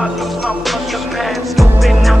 I lose my fucking mind. open I'm